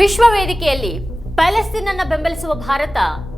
ವಿಶ್ವ ವೇದಿಕೆಯಲ್ಲಿ ಪ್ಯಾಲೆಸ್ತೀನ್ ಅನ್ನ ಬೆಂಬಲಿಸುವ ಭಾರತ,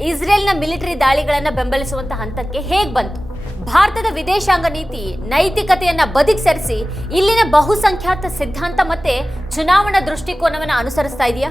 ಇಸ್ರೇಲ್ನ ಮಿಲಿಟರಿ ದಾಳಿಗಳನ್ನ ಬೆಂಬಲಿಸುವಂತ ಹಂತಕ್ಕೆ ಹೇಗೆ ಬಂತು? ಭಾರತದ ವಿದೇಶಾಂಗ ನೀತಿ ನೈತಿಕತೆಯನ್ನ ಬದಿಗೆ ಸರಿಸಿ ಇಲ್ಲಿನ ಬಹುಸಂಖ್ಯಾತ ಸಿದ್ಧಾಂತ ಮತ್ತೆ ಚುನಾವಣಾ ದೃಷ್ಟಿಕೋನವನ್ನ ಅನುಸರಿಸ್ತಾ ಇದೆಯಾ?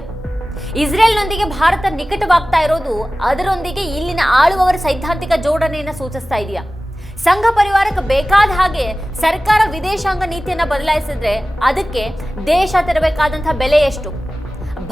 ಇಸ್ರೇಲ್ನೊಂದಿಗೆ ಭಾರತ ನಿಕಟವಾಗ್ತಾ ಇರೋದು ಅದರೊಂದಿಗೆ ಇಲ್ಲಿನ ಆಳುವವರ ಸೈದ್ಧಾಂತಿಕ ಜೋಡಣೆಯನ್ನು ಸೂಚಿಸ್ತಾ ಇದೆಯಾ? ಸಂಘ ಪರಿವಾರಕ್ಕೆ ಬೇಕಾದ ಹಾಗೆ ಸರ್ಕಾರ ವಿದೇಶಾಂಗ ನೀತಿಯನ್ನ ಬದಲಾಯಿಸಿದ್ರೆ ಅದಕ್ಕೆ ದೇಶ ತೆರಬೇಕಾದಂತಹ ಬೆಲೆ ಎಷ್ಟು?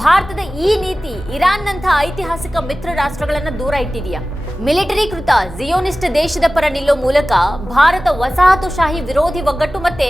ಭಾರತದ ಈ ನೀತಿ ಇರಾನ್ನಂತಹ ಐತಿಹಾಸಿಕ ಮಿತ್ರ ರಾಷ್ಟ್ರಗಳನ್ನು ದೂರ ಇಟ್ಟಿದೆಯಾ? ಮಿಲಿಟರಿ ಕೃತ ಜಿಯೋನಿಸ್ಟ್ ದೇಶದ ಪರ ನಿಲ್ಲೋ ಮೂಲಕ ಭಾರತ ವಸಾಹತುಶಾಹಿ ವಿರೋಧಿ ಒಗ್ಗಟ್ಟು ಮತ್ತೆ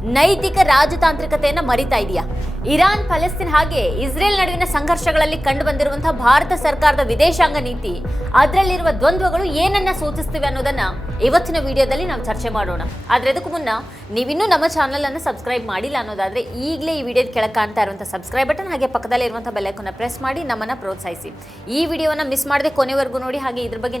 ನೈತಿಕ ರಾಜತಾಂತ್ರಿಕತೆಯನ್ನು ಮರಿತಾ ಇದೆಯಾ? ಇರಾನ್ ಫಲಸ್ತೀನ್ ಹಾಗೆ ಇಸ್ರೇಲ್ ನಡುವಿನ ಸಂಘರ್ಷಗಳಲ್ಲಿ ಕಂಡು ಬಂದಿರುವಂತಹ ಭಾರತ ಸರ್ಕಾರದ ವಿದೇಶಾಂಗ ನೀತಿ. ಅದರಲ್ಲಿರುವ ದ್ವಂದ್ವಗಳು ಏನನ್ನ ಸೂಚಿಸ್ತಿವೆ ಅನ್ನೋದನ್ನ ಇವತ್ತಿನ ವಿಡಿಯೋದಲ್ಲಿ ನಾವು ಚರ್ಚೆ ಮಾಡೋಣ. ಆದ್ರೆ ಅದಕ್ಕೂ ಮುನ್ನ ನೀವಿನ್ನೂ ನಮ್ಮ ಚಾನಲ್ ಅನ್ನು ಸಬ್ಸ್ಕ್ರೈಬ್ ಮಾಡಿಲ್ಲ ಅನ್ನೋದಾದ್ರೆ ಈಗಲೇ ಈ ವಿಡಿಯೋದ ಕೆಳಗೆ ಕಾಣ್ತಾ ಇರುವಂಥ ಸಬ್ಸ್ಕ್ರೈಬ್ ಬಟನ್ ಹಾಗೆ ಪಕ್ಕದಲ್ಲಿ ಇರುವಂಥ ಬೆಲ್ಲೈಕನ್ನ ಪ್ರೆಸ್ ಮಾಡಿ ನಮ್ಮನ್ನ ಪ್ರೋತ್ಸಾಹಿಸಿ. ಈ ವಿಡಿಯೋನ ಮಿಸ್ ಮಾಡದೆ ಕೊನೆವರೆಗೂ ನೋಡಿ, ಹಾಗೆ ಇದ್ರ ಬಗ್ಗೆ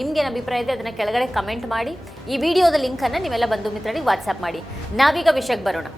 ನಿಮ್ಗೆ ಏನು ಅಭಿಪ್ರಾಯ ಇದೆ ಅದನ್ನ ಕೆಳಗಡೆ ಕಮೆಂಟ್ ಮಾಡಿ. ಈ ವಿಡಿಯೋದ ಲಿಂಕನ್ನು ನೀವೆಲ್ಲ ಬಂಧು ಮಿತ್ರರಿಗೆ ವಾಟ್ಸ್ಆಪ್ ಮಾಡಿ. ನಾವೀಗ ವಿಷಯಕ್ಕೆ ಬರೋಣ.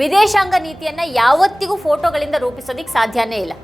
ವಿದೇಶಾಂಗ ನೀತಿಯನ್ನ ಯಾವತ್ತಿಗೂ ಫೋಟೋಗಳಿಂದ ರೂಪಿಸೋದಿಕ್ಕೆ ಸಾಧ್ಯನೇ ಇಲ್ಲ.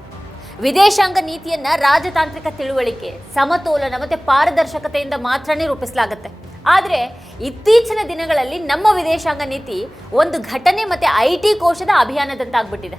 ವಿದೇಶಾಂಗ ನೀತಿಯನ್ನ ರಾಜತಾಂತ್ರಿಕ ತಿಳುವಳಿಕೆ, ಸಮತೋಲನ ಮತ್ತೆ ಪಾರದರ್ಶಕತೆಯಿಂದ ಮಾತ್ರನೇ ರೂಪಿಸಲಾಗುತ್ತೆ. ಆದರೆ ಇತ್ತೀಚಿನ ದಿನಗಳಲ್ಲಿ ನಮ್ಮ ವಿದೇಶಾಂಗ ನೀತಿ ಒಂದು ಘಟನೆ ಮತ್ತೆ ಐ ಟಿ ಕೋಶದ ಅಭಿಯಾನದಂತಾಗ್ಬಿಟ್ಟಿದೆ.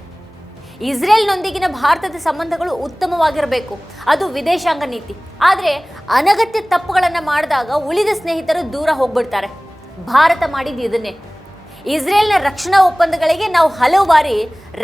ಇಸ್ರೇಲ್ನೊಂದಿಗಿನ ಭಾರತದ ಸಂಬಂಧಗಳು ಉತ್ತಮವಾಗಿರಬೇಕು. ಅದು ವಿದೇಶಾಂಗ ನೀತಿ. ಆದರೆ ಅನಗತ್ಯ ತಪ್ಪುಗಳನ್ನು ಮಾಡಿದಾಗ ಉಳಿದ ಸ್ನೇಹಿತರು ದೂರ ಹೋಗ್ಬಿಡ್ತಾರೆ. ಭಾರತ ಮಾಡಿದ್ದು ಇದನ್ನೇ. ಇಸ್ರೇಲ್ನ ರಕ್ಷಣಾ ಒಪ್ಪಂದಗಳಿಗೆ ನಾವು ಹಲವು ಬಾರಿ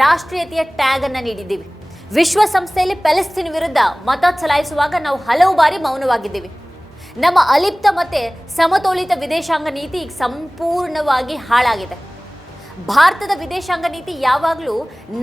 ರಾಷ್ಟ್ರೀಯತೆಯ ಟ್ಯಾಗ್ ಅನ್ನ ನೀಡಿದ್ದೀವಿ. ವಿಶ್ವಸಂಸ್ಥೆಯಲ್ಲಿ ಪ್ಯಾಲೆಸ್ತೀನ್ ವಿರುದ್ಧ ಮತ ಚಲಾಯಿಸುವಾಗ ನಾವು ಹಲವು ಬಾರಿ ಮೌನವಾಗಿದ್ದೀವಿ. ನಮ್ಮ ಅಲಿಪ್ತ ಮತ್ತೆ ಸಮತೋಲಿತ ವಿದೇಶಾಂಗ ನೀತಿ ಈಗ ಸಂಪೂರ್ಣವಾಗಿ ಹಾಳಾಗಿದೆ. ಭಾರತದ ವಿದೇಶಾಂಗ ನೀತಿ ಯಾವಾಗಲೂ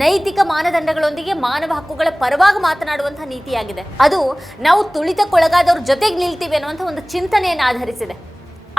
ನೈತಿಕ ಮಾನದಂಡಗಳೊಂದಿಗೆ ಮಾನವ ಹಕ್ಕುಗಳ ಪರವಾಗಿ ಮಾತನಾಡುವಂತಹ ನೀತಿಯಾಗಿದೆ. ಅದು ನಾವು ತುಳಿತಕ್ಕೊಳಗಾದವ್ರ ಜೊತೆಗೆ ನಿಲ್ತೀವಿ ಅನ್ನುವಂಥ ಒಂದು ಚಿಂತನೆಯನ್ನು ಆಧರಿಸಿದೆ.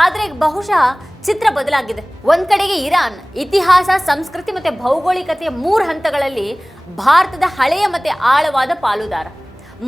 ಆದರೆ ಬಹುಶಃ ಚಿತ್ರ ಬದಲಾಗಿದೆ. ಒಂದ್ ಕಡೆಗೆ ಇರಾನ್, ಇತಿಹಾಸ, ಸಂಸ್ಕೃತಿ ಮತ್ತೆ ಭೌಗೋಳಿಕತೆಯ ಮೂರು ಹಂತಗಳಲ್ಲಿ ಭಾರತದ ಹಳೆಯ ಮತ್ತೆ ಆಳವಾದ ಪಾಲುದಾರ.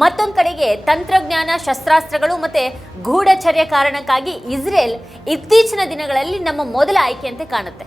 ಮತ್ತೊಂದು ಕಡೆಗೆ ತಂತ್ರಜ್ಞಾನ, ಶಸ್ತ್ರಾಸ್ತ್ರಗಳು ಮತ್ತೆ ಗೂಢಚರ್ಯ ಕಾರಣಕ್ಕಾಗಿ ಇಸ್ರೇಲ್ ಇತ್ತೀಚಿನ ದಿನಗಳಲ್ಲಿ ನಮ್ಮ ಮೊದಲ ಆಯ್ಕೆಯಂತೆ ಕಾಣುತ್ತೆ.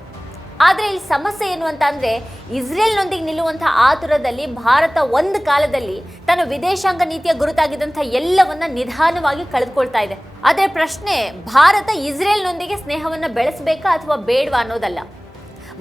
ಆದರೆ ಇಲ್ಲಿ ಸಮಸ್ಯೆ ಏನು ಅಂತ ಅಂದರೆ ಇಸ್ರೇಲ್ನೊಂದಿಗೆ ನಿಲ್ಲುವಂಥ ಆತುರದಲ್ಲಿ ಭಾರತ ಒಂದು ಕಾಲದಲ್ಲಿ ತನ್ನ ವಿದೇಶಾಂಗ ನೀತಿಯ ಗುರುತಾಗಿದ್ದಂಥ ಎಲ್ಲವನ್ನ ನಿಧಾನವಾಗಿ ಕಳೆದುಕೊಳ್ತಾ ಇದೆ. ಆದರೆ ಪ್ರಶ್ನೆ, ಭಾರತ ಇಸ್ರೇಲ್ನೊಂದಿಗೆ ಸ್ನೇಹವನ್ನು ಬೆಳೆಸಬೇಕಾ ಅಥವಾ ಬೇಡವಾ ಅನ್ನೋದಲ್ಲ?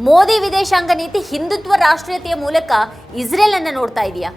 ಮೋದಿ ವಿದೇಶಾಂಗ ನೀತಿ ಹಿಂದುತ್ವ ರಾಷ್ಟ್ರೀಯತೆಯ ಮೂಲಕ ಇಸ್ರೇಲನ್ನು ನೋಡ್ತಾ ಇದೆಯಾ?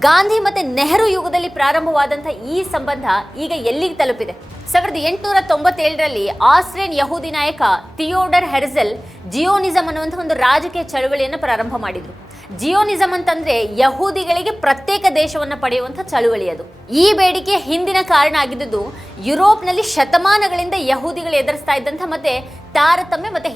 ಗಾಂಧಿ ಮತ್ತೆ ನೆಹರು ಯುಗದಲ್ಲಿ ಪ್ರಾರಂಭವಾದಂಥ ಈ ಸಂಬಂಧ ಈಗ ಎಲ್ಲಿಗೆ ತಲುಪಿದೆ? ಸಾವಿರದ ಎಂಟುನೂರ ತೊಂಬತ್ತೇಳರಲ್ಲಿ ಆಸ್ಟ್ರೇನ್ ಯಹೂದಿ ನಾಯಕ ಥಿಯೋಡರ್ ಹೆರ್ಜೆಲ್ ಜಿಯೋನಿಸಂ ಅನ್ನುವಂಥ ಒಂದು ರಾಜಕೀಯ ಚಳವಳಿಯನ್ನು ಪ್ರಾರಂಭ ಮಾಡಿದ್ರು. ಜಿಯೋನಿಸಂ ಅಂತಂದ್ರೆ ಯಹೂದಿಗಳಿಗೆ ಪ್ರತ್ಯೇಕ ದೇಶವನ್ನು ಪಡೆಯುವಂಥ ಚಳುವಳಿ ಅದು. ಈ ಬೇಡಿಕೆ ಹಿಂದಿನ ಕಾರಣ ಆಗಿದ್ದುದು ಯುರೋಪ್ನಲ್ಲಿ ಶತಮಾನಗಳಿಂದ ಯಹೂದಿಗಳು ಎದುರಿಸ್ತಾ ಇದ್ದಂಥ ಮತ್ತೆ ತಾರತಮ್ಯ ಮತ್ತೆ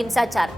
ಹಿಂಸಾಚಾರ.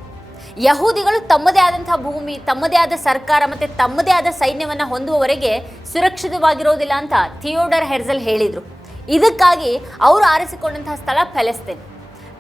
ಯಹೂದಿಗಳು ತಮ್ಮದೇ ಆದಂತಹ ಭೂಮಿ, ತಮ್ಮದೇ ಆದ ಸರ್ಕಾರ ಮತ್ತೆ ತಮ್ಮದೇ ಆದ ಸೈನ್ಯವನ್ನ ಹೊಂದುವವರೆಗೆ ಸುರಕ್ಷಿತವಾಗಿರೋದಿಲ್ಲ ಅಂತ ಥಿಯೋಡರ್ ಹೆರ್ಜಲ್ ಹೇಳಿದ್ರು. ಇದಕ್ಕಾಗಿ ಅವರು ಆರಿಸಿಕೊಂಡಂತಹ ಸ್ಥಳ ಫೆಲೆಸ್ತೀನ್.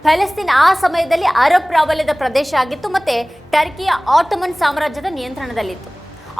ಫೆಲೆಸ್ತೀನ್ ಆ ಸಮಯದಲ್ಲಿ ಅರಬ್ ಪ್ರಾಬಲ್ಯದ ಪ್ರದೇಶ ಆಗಿತ್ತು ಮತ್ತೆ ಟರ್ಕಿಯ ಆಟೋಮನ್ ಸಾಮ್ರಾಜ್ಯದ ನಿಯಂತ್ರಣದಲ್ಲಿತ್ತು.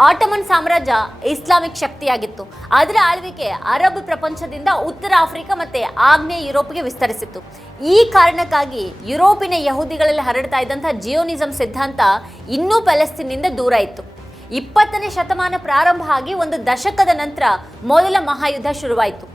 ಆಟೋಮನ್ ಸಾಮ್ರಾಜ್ಯ ಇಸ್ಲಾಮಿಕ್ ಶಕ್ತಿಯಾಗಿತ್ತು. ಅದರ ಆಳ್ವಿಕೆ ಅರಬ್ ಪ್ರಪಂಚದಿಂದ ಉತ್ತರ ಆಫ್ರಿಕಾ ಮತ್ತೆ ಆಗ್ನೇಯ ಯುರೋಪ್ಗೆ ವಿಸ್ತರಿಸಿತ್ತು. ಈ ಕಾರಣಕ್ಕಾಗಿ ಯುರೋಪಿನ ಯಹೂದಿಗಳಲ್ಲಿ ಹರಡ್ತಾ ಇದ್ದಂಥ ಜಿಯೋನಿಸಂ ಸಿದ್ಧಾಂತ ಇನ್ನೂ ಪ್ಯಾಲೆಸ್ತೀನಿಂದ ದೂರ ಇತ್ತು. ಇಪ್ಪತ್ತನೇ ಶತಮಾನ ಪ್ರಾರಂಭ ಆಗಿ ಒಂದು ದಶಕದ ನಂತರ ಮೊದಲ ಮಹಾಯುದ್ಧ ಶುರುವಾಯಿತು.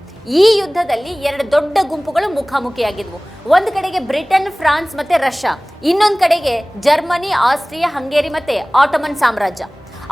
ಈ ಯುದ್ಧದಲ್ಲಿ ಎರಡು ದೊಡ್ಡ ಗುಂಪುಗಳು ಮುಖಾಮುಖಿಯಾಗಿದ್ವು. ಒಂದು ಕಡೆಗೆ ಬ್ರಿಟನ್, ಫ್ರಾನ್ಸ್ ಮತ್ತೆ ರಷ್ಯಾ. ಇನ್ನೊಂದು ಕಡೆಗೆ ಜರ್ಮನಿ, ಆಸ್ಟ್ರಿಯಾ, ಹಂಗೇರಿ ಮತ್ತೆ ಆಟೋಮನ್ ಸಾಮ್ರಾಜ್ಯ.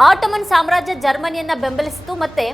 ಆಟೋಮನ್ ಸಾಮ್ರಾಜ್ಯ ಜರ್ಮನಿಯನ್ನ ಬೆಂಬಲಿಸಿತು ಮತ್ತೆ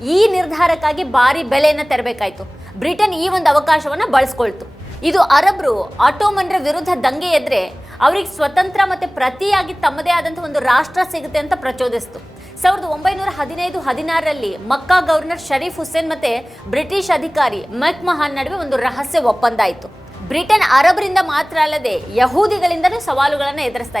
ಈ ನಿರ್ಧಾರಕ್ಕಾಗಿ ಭಾರಿ ಬೆಲೆಯನ್ನ ತೆರಬೇಕಾಯ್ತು. ಬ್ರಿಟನ್ ಈ ಒಂದು ಅವಕಾಶವನ್ನ ಬಳಸ್ಕೊಳ್ತು. ಇದು ಅರಬ್ರು ಆಟೋಮನ್ರ ವಿರುದ್ಧ ದಂಗೆ ಎದ್ರೆ ಅವ್ರಿಗೆ ಸ್ವತಂತ್ರ ಮತ್ತೆ ಪ್ರತಿಯಾಗಿ ತಮ್ಮದೇ ಆದಂಥ ಒಂದು ರಾಷ್ಟ್ರ ಸಿಗುತ್ತೆ ಅಂತ ಪ್ರಚೋದಿಸಿತು. ಸಾವಿರದ ಒಂಬೈನೂರ ಹದಿನೈದು, ಹದಿನಾರರಲ್ಲಿ ಮಕ್ಕಾ ಗವರ್ನರ್ ಶರೀಫ್ ಹುಸೇನ್ ಮತ್ತೆ ಬ್ರಿಟಿಷ್ ಅಧಿಕಾರಿ ಮೆಕ್ ಮಹಾನ್ ನಡುವೆ ಒಂದು ರಹಸ್ಯ ಒಪ್ಪಂದ ಆಯಿತು ಬ್ರಿಟನ್ ಅರಬರಿಂದ ಮಾತ್ರ ಅಲ್ಲದೆ ಯಹೂದಿಗಳಿಂದಲೂ ಸವಾಲುಗಳನ್ನು ಎದುರಿಸ್ತಾ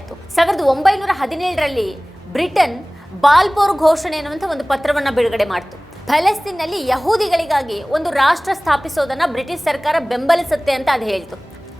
ಇತ್ತು. ಸಾವಿರದ ಒಂಬೈನೂರ ಹದಿನೇಳರಲ್ಲಿ ಬ್ರಿಟನ್ ಬಾಲ್ಪೋರ್ ಘೋಷಣೆ ಅನ್ನುವಂಥ ಒಂದು ಪತ್ರವನ್ನು ಬಿಡುಗಡೆ ಮಾಡಿತು. ಫಲಸ್ತೀನ್ನಲ್ಲಿ ಯಹೂದಿಗಳಿಗಾಗಿ ಒಂದು ರಾಷ್ಟ್ರ ಸ್ಥಾಪಿಸೋದನ್ನು ಬ್ರಿಟಿಷ್ ಸರ್ಕಾರ ಬೆಂಬಲಿಸುತ್ತೆ ಅಂತ ಅದು ಹೇಳ್ತು.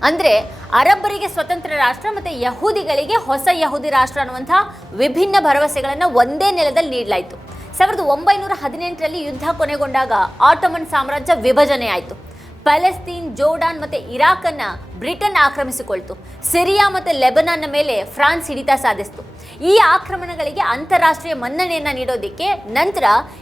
ಅಂದರೆ ಅರಬ್ಬರಿಗೆ ಸ್ವತಂತ್ರ ರಾಷ್ಟ್ರ ಮತ್ತು ಯಹೂದಿಗಳಿಗೆ ಹೊಸ ಯಹೂದಿ ರಾಷ್ಟ್ರ ಅನ್ನುವಂಥ ವಿಭಿನ್ನ ಭರವಸೆಗಳನ್ನು ಒಂದೇ ನೆಲದಲ್ಲಿ ನೀಡಲಾಯಿತು. ಸಾವಿರದ ಒಂಬೈನೂರ ಹದಿನೆಂಟರಲ್ಲಿ ಯುದ್ಧ ಕೊನೆಗೊಂಡಾಗ ಆಟೋಮನ್ ಸಾಮ್ರಾಜ್ಯ ವಿಭಜನೆ ಆಯಿತು. ಪ್ಯಾಲೆಸ್ತೀನ್ ಜೋರ್ಡಾನ್ ಮತ್ತೆ ಇರಾಕ್ ಅನ್ನ ಬ್ರಿಟನ್ ಆಕ್ರಮಿಸಿಕೊಳ್ತು. ಸಿರಿಯಾ ಮತ್ತೆ ಲೆಬನಾನ್ನ ಮೇಲೆ ಫ್ರಾನ್ಸ್ ಹಿಡಿತ ಸಾಧಿಸಿತು. ಈ ಆಕ್ರಮಣಗಳಿಗೆ ಅಂತಾರಾಷ್ಟ್ರೀಯ ಮನ್ನಣೆಯನ್ನ ನೀಡೋದಕ್ಕೆ ನಂತರ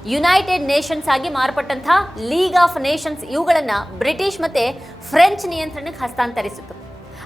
ಯುನೈಟೆಡ್ ನೇಷನ್ಸ್ ಆಗಿ ಮಾರ್ಪಟ್ಟಂತಹ ಲೀಗ್ ಆಫ್ ನೇಷನ್ಸ್ ಇವುಗಳನ್ನ ಬ್ರಿಟಿಷ್ ಮತ್ತೆ ಫ್ರೆಂಚ್ ನಿಯಂತ್ರಣಕ್ಕೆ ಹಸ್ತಾಂತರಿಸಿತು.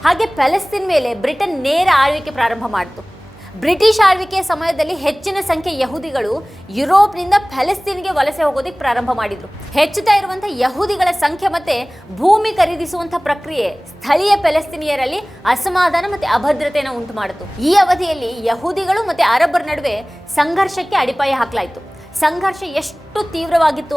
ಹಾಗೆ ಪ್ಯಾಲೆಸ್ತೀನ್ ಮೇಲೆ ಬ್ರಿಟನ್ ನೇರ ಆಳ್ವಿಕೆ ಪ್ರಾರಂಭ ಮಾಡಿತು. ಬ್ರಿಟಿಷ್ ಆಳ್ವಿಕೆಯ ಸಮಯದಲ್ಲಿ ಹೆಚ್ಚಿನ ಸಂಖ್ಯೆ ಯಹೂದಿಗಳು ಯುರೋಪ್ನಿಂದ ಫೆಲೆಸ್ತೀನ್ಗೆ ವಲಸೆ ಹೋಗೋದಕ್ಕೆ ಪ್ರಾರಂಭ ಮಾಡಿದ್ರು. ಹೆಚ್ಚುತ್ತಾ ಇರುವಂತಹ ಯಹೂದಿಗಳ ಸಂಖ್ಯೆ ಮತ್ತೆ ಭೂಮಿ ಖರೀದಿಸುವಂತಹ ಪ್ರಕ್ರಿಯೆ ಸ್ಥಳೀಯ ಪ್ಯಾಲೆಸ್ತೀನಿಯರಲ್ಲಿ ಅಸಮಾಧಾನ ಮತ್ತೆ ಅಭದ್ರತೆಯನ್ನು ಉಂಟು ಮಾಡಿತು ಈ ಅವಧಿಯಲ್ಲಿ ಯಹೂದಿಗಳು ಮತ್ತೆ ಅರಬ್ಬರ ನಡುವೆ ಸಂಘರ್ಷಕ್ಕೆ ಅಡಿಪಾಯ ಹಾಕಲಾಯಿತು. ಸಂಘರ್ಷ ಎಷ್ಟು ತೀವ್ರವಾಗಿತ್ತು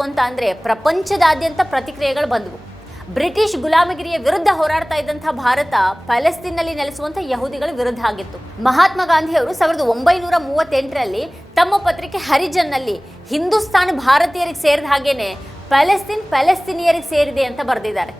ಅಂತ ಅಂದ್ರೆ ಪ್ರಪಂಚದಾದ್ಯಂತ ಪ್ರತಿಕ್ರಿಯೆಗಳು ಬಂದವು. ಬ್ರಿಟಿಷ್ ಗುಲಾಮಗಿರಿಯ ವಿರುದ್ಧ ಹೋರಾಡ್ತಾ ಇದ್ದಂಥ ಭಾರತ ಪ್ಯಾಲೆಸ್ತೀನ್ನಲ್ಲಿ ನೆಲೆಸುವಂಥ ಯಹೂದಿಗಳ ವಿರುದ್ಧ ಆಗಿತ್ತು. ಮಹಾತ್ಮ ಗಾಂಧಿ ಅವರು ಸಾವಿರದ ಒಂಬೈನೂರ ಮೂವತ್ತೆಂಟರಲ್ಲಿ ತಮ್ಮ ಪತ್ರಿಕೆ ಹರಿಜನ್ನಲ್ಲಿ ಹಿಂದೂಸ್ತಾನ್ ಭಾರತೀಯರಿಗೆ ಸೇರಿದ ಹಾಗೇನೆ ಪ್ಯಾಲೆಸ್ತೀನ್ ಪ್ಯಾಲೆಸ್ತೀನಿಯರಿಗೆ ಸೇರಿದೆ ಅಂತ ಬರೆದಿದ್ದಾರೆ.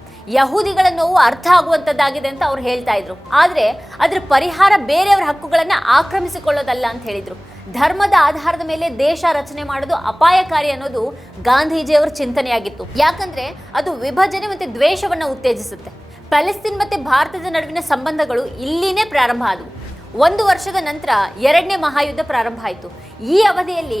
ಯಹೂದಿಗಳ ನೋವು ಅರ್ಥ ಆಗುವಂಥದ್ದಾಗಿದೆ ಅಂತ ಅವ್ರು ಹೇಳ್ತಾ ಇದ್ರು. ಆದರೆ ಅದ್ರ ಪರಿಹಾರ ಬೇರೆಯವರ ಹಕ್ಕುಗಳನ್ನು ಆಕ್ರಮಿಸಿಕೊಳ್ಳೋದಲ್ಲ ಅಂತ ಹೇಳಿದ್ರು. ಧರ್ಮದ ಆಧಾರದ ಮೇಲೆ ದೇಶ ರಚನೆ ಮಾಡೋದು ಅಪಾಯಕಾರಿ ಅನ್ನೋದು ಗಾಂಧೀಜಿಯವರ ಚಿಂತನೆಯಾಗಿತ್ತು. ಯಾಕಂದ್ರೆ ಅದು ವಿಭಜನೆ ಮತ್ತೆ ದ್ವೇಷವನ್ನು ಉತ್ತೇಜಿಸುತ್ತೆ. ಪ್ಯಾಲೆಸ್ತೀನ್ ಮತ್ತೆ ಭಾರತದ ನಡುವಿನ ಸಂಬಂಧಗಳು ಇಲ್ಲಿನೇ ಪ್ರಾರಂಭ ಆದವು. ಒಂದು ವರ್ಷದ ನಂತರ ಎರಡನೇ ಮಹಾಯುದ್ಧ ಪ್ರಾರಂಭ ಆಯಿತು. ಈ ಅವಧಿಯಲ್ಲಿ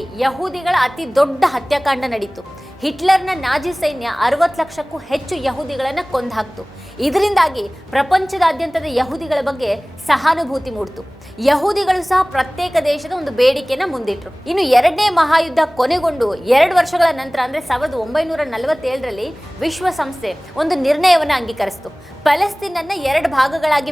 ಯಹೂದಿಗಳ ಅತಿ ದೊಡ್ಡ ಹತ್ಯಾಕಾಂಡ ನಡೀತು. ಹಿಟ್ಲರ್ನ ನಾಜಿ ಸೈನ್ಯ ಅರವತ್ತು ಲಕ್ಷಕ್ಕೂ ಹೆಚ್ಚು ಯಹೂದಿಗಳನ್ನು ಕೊಂದಾಕ್ತು ಇದರಿಂದಾಗಿ ಪ್ರಪಂಚದಾದ್ಯಂತದ ಯಹೂದಿಗಳ ಬಗ್ಗೆ ಸಹಾನುಭೂತಿ ಮೂಡಿತು. ಯಹೂದಿಗಳು ಸಹ ಪ್ರತ್ಯೇಕ ದೇಶದ ಒಂದು ಬೇಡಿಕೆಯನ್ನು ಮುಂದಿಟ್ರು. ಇನ್ನು ಎರಡನೇ ಮಹಾಯುದ್ಧ ಕೊನೆಗೊಂಡು ಎರಡು ವರ್ಷಗಳ ನಂತರ ಅಂದರೆ ಸಾವಿರದ ಒಂಬೈನೂರ ನಲವತ್ತೇಳರಲ್ಲಿ ವಿಶ್ವಸಂಸ್ಥೆ ಒಂದು ನಿರ್ಣಯವನ್ನು ಅಂಗೀಕರಿಸಿತು. ಪ್ಯಾಲೆಸ್ತೀನನ್ನು ಎರಡು ಭಾಗಗಳಾಗಿ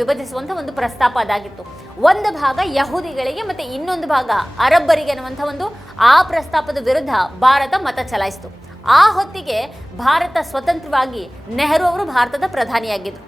ವಿಭಜಿಸುವಂಥ ಒಂದು ಪ್ರಸ್ತಾಪ ಅದಾಗಿತ್ತು. ಒಂದು ಭಾಗ ಯಹೂದಿಗಳಿಗೆ ಮತ್ತೆ ಇನ್ನೊಂದು ಭಾಗ ಅರಬ್ಬರಿಗೆ ಅನ್ನುವಂಥ ಒಂದು ಆ ಪ್ರಸ್ತಾಪದ ವಿರುದ್ಧ ಭಾರತ ಮತ ಚಲಾಯಿಸಿತು. ಆ ಹೊತ್ತಿಗೆ ಭಾರತ ಸ್ವತಂತ್ರವಾಗಿ ನೆಹರು ಅವರು ಭಾರತದ ಪ್ರಧಾನಿಯಾಗಿದ್ದರು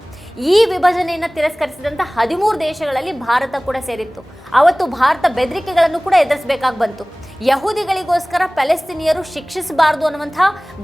ಈ ವಿಭಜನೆಯನ್ನು ತಿರಸ್ಕರಿಸಿದಂಥ ಹದಿಮೂರು ದೇಶಗಳಲ್ಲಿ ಭಾರತ ಕೂಡ ಸೇರಿತ್ತು. ಅವತ್ತು ಭಾರತ ಬೆದರಿಕೆಗಳನ್ನು ಕೂಡ ಎದುರಿಸಬೇಕಾಗಿ ಬಂತು. ಯಹೂದಿಗಳಿಗೋಸ್ಕರ ಪ್ಯಾಲೆಸ್ತೀನಿಯರು ಶಿಕ್ಷಿಸಬಾರದು ಅನ್ನುವಂಥ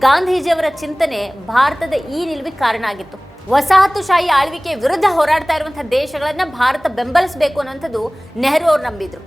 ಗಾಂಧೀಜಿಯವರ ಚಿಂತನೆ ಭಾರತದ ಈ ನಿಲುವಿಗೆ ಕಾರಣ ಆಗಿತ್ತು. ವಸಾಹತುಶಾಹಿ ಆಳ್ವಿಕೆ ವಿರುದ್ಧ ಹೋರಾಡ್ತಾ ಇರುವಂತಹ ದೇಶಗಳನ್ನ ಭಾರತ ಬೆಂಬಲಿಸಬೇಕು ಅನ್ನುವಂಥದ್ದು ನೆಹರು ಅವರು ನಂಬಿದ್ರು.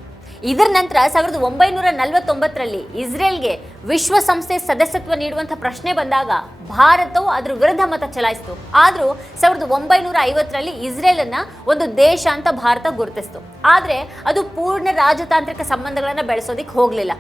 ಇದರ ನಂತರ ಸಾವಿರದ ಒಂಬೈನೂರ ನಲವತ್ತೊಂಬತ್ತರಲ್ಲಿ ಇಸ್ರೇಲ್ಗೆ ವಿಶ್ವಸಂಸ್ಥೆ ಸದಸ್ಯತ್ವ ನೀಡುವಂಥ ಪ್ರಶ್ನೆ ಬಂದಾಗ ಭಾರತವು ಅದರ ವಿರುದ್ಧ ಮತ ಚಲಾಯಿಸಿತು. ಆದರೂ ಸಾವಿರದ ಒಂಬೈನೂರ ಐವತ್ತರಲ್ಲಿ ಇಸ್ರೇಲನ್ನು ಒಂದು ದೇಶ ಅಂತ ಭಾರತ ಗುರುತಿಸಿತು. ಆದರೆ ಅದು ಪೂರ್ಣ ರಾಜತಾಂತ್ರಿಕ ಸಂಬಂಧಗಳನ್ನು ಬೆಳೆಸೋದಕ್ಕೆ ಹೋಗಲಿಲ್ಲ.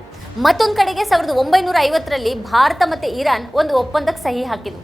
ಮತ್ತೊಂದು ಕಡೆಗೆ ಸಾವಿರದ ಒಂಬೈನೂರ ಐವತ್ತರಲ್ಲಿ ಭಾರತ ಮತ್ತು ಇರಾನ್ ಒಂದು ಒಪ್ಪಂದಕ್ಕೆ ಸಹಿ ಹಾಕಿದ್ವು.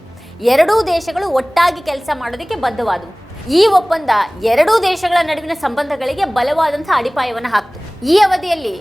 ಎರಡೂ ದೇಶಗಳು ಒಟ್ಟಾಗಿ ಕೆಲಸ ಮಾಡೋದಕ್ಕೆ ಬದ್ಧವಾದವು. ಈ ಒಪ್ಪಂದ ಎರಡೂ ದೇಶಗಳ ನಡುವಿನ ಸಂಬಂಧಗಳಿಗೆ ಬಲವಾದಂಥ ಅಡಿಪಾಯವನ್ನು ಹಾಕ್ತು. ಈ ಅವಧಿಯಲ್ಲಿ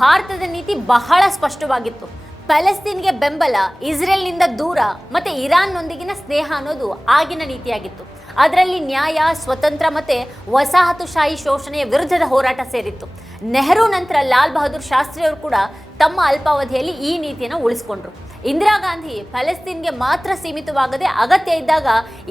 ಭಾರತದ ನೀತಿ ಬಹಳ ಸ್ಪಷ್ಟವಾಗಿತ್ತು. ಪ್ಯಾಲೆಸ್ತೀನ್ಗೆ ಬೆಂಬಲ, ಇಸ್ರೇಲ್ನಿಂದ ದೂರ ಮತ್ತೆ ಇರಾನ್ನೊಂದಿಗಿನ ಸ್ನೇಹ ಅನ್ನೋದು ಆಗಿನ ನೀತಿಯಾಗಿತ್ತು. ಅದರಲ್ಲಿ ನ್ಯಾಯ, ಸ್ವತಂತ್ರ ಮತ್ತೆ ವಸಾಹತುಶಾಹಿ ಶೋಷಣೆಯ ವಿರುದ್ಧದ ಹೋರಾಟ ಸೇರಿತ್ತು. ನೆಹರು ನಂತರ ಲಾಲ್ ಬಹದ್ದೂರ್ ಶಾಸ್ತ್ರಿ ಅವರು ಕೂಡ ತಮ್ಮ ಅಲ್ಪಾವಧಿಯಲ್ಲಿ ಈ ನೀತಿಯನ್ನು ಉಳಿಸ್ಕೊಂಡ್ರು. ಇಂದಿರಾ ಗಾಂಧಿ ಫಲಸ್ತೀನ್ಗೆ ಮಾತ್ರ ಸೀಮಿತವಾಗದೆ ಅಗತ್ಯ ಇದ್ದಾಗ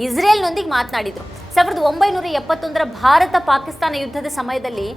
ಇಸ್ರೇಲ್ನೊಂದಿಗೆ ಮಾತನಾಡಿದರು. ಸಾವಿರದ ಒಂಬೈನೂರ ಎಪ್ಪತ್ತೊಂದರ ಭಾರತ ಪಾಕಿಸ್ತಾನ ಯುದ್ಧದ ಸಮಯದಲ್ಲಿ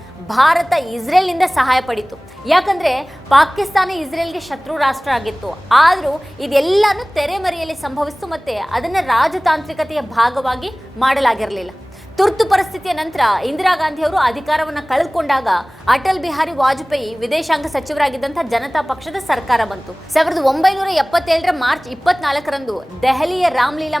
ಭಾರತ ಇಸ್ರೇಲ್ನಿಂದ ಸಹಾಯ ಪಡಿತು. ಯಾಕಂದರೆ ಪಾಕಿಸ್ತಾನ ಇಸ್ರೇಲ್ಗೆ ಶತ್ರು ರಾಷ್ಟ್ರ ಆಗಿತ್ತು. ಆದರೂ ಇದೆಲ್ಲನೂ ತೆರೆಮರೆಯಲ್ಲಿ ಸಂಭವಿಸಿತು ಮತ್ತು ಅದನ್ನು ರಾಜತಾಂತ್ರಿಕತೆಯ ಭಾಗವಾಗಿ ಮಾಡಲಾಗಿರಲಿಲ್ಲ. ತುರ್ತು ಪರಿಸ್ಥಿತಿಯ ನಂತರ ಇಂದಿರಾ ಗಾಂಧಿ ಅವರು ಅಧಿಕಾರವನ್ನು ಕಳೆದುಕೊಂಡಾಗ ಅಟಲ್ ಬಿಹಾರಿ ವಾಜಪೇಯಿ ವಿದೇಶಾಂಗ ಸಚಿವರಾಗಿದ್ದಂಥ ಜನತಾ ಪಕ್ಷದ ಸರ್ಕಾರ ಬಂತು. ಸಾವಿರದ ಒಂಬೈನೂರ ಎಪ್ಪತ್ತೇಳರ ಮಾರ್ಚ್ ಇಪ್ಪತ್ನಾಲ್ಕರಂದು ದೆಹಲಿಯ ರಾಮ್ಲೀಲಾ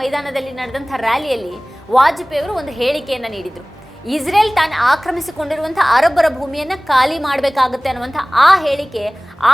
ಮೈದಾನದಲ್ಲಿ ನಡೆದಂಥ ರ್ಯಾಲಿಯಲ್ಲಿ ವಾಜಪೇಯಿ ಅವರು ಒಂದು ಹೇಳಿಕೆಯನ್ನು ನೀಡಿದರು. ಇಸ್ರೇಲ್ ತಾನು ಆಕ್ರಮಿಸಿಕೊಂಡಿರುವಂಥ ಅರಬ್ಬರ ಭೂಮಿಯನ್ನು ಖಾಲಿ ಮಾಡಬೇಕಾಗುತ್ತೆ ಅನ್ನುವಂಥ ಆ ಹೇಳಿಕೆ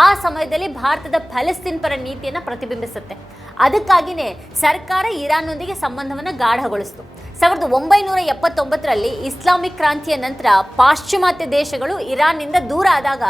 ಆ ಸಮಯದಲ್ಲಿ ಭಾರತದ ಫಲಸ್ತೀನ್ ಪರ ನೀತಿಯನ್ನು ಪ್ರತಿಬಿಂಬಿಸುತ್ತೆ. ಅದಕ್ಕಾಗಿಯೇ ಸರ್ಕಾರ ಇರಾನ್ನೊಂದಿಗೆ ಸಂಬಂಧವನ್ನು ಗಾಢಗೊಳಿಸಿತು. ಸಾವಿರದ ಒಂಬೈನೂರ ಎಪ್ಪತ್ತೊಂಬತ್ತರಲ್ಲಿ ಇಸ್ಲಾಮಿಕ್ ಕ್ರಾಂತಿಯ ನಂತರ ಪಾಶ್ಚಿಮಾತ್ಯ ದೇಶಗಳು ಇರಾನ್ನಿಂದ ದೂರ ಆದಾಗ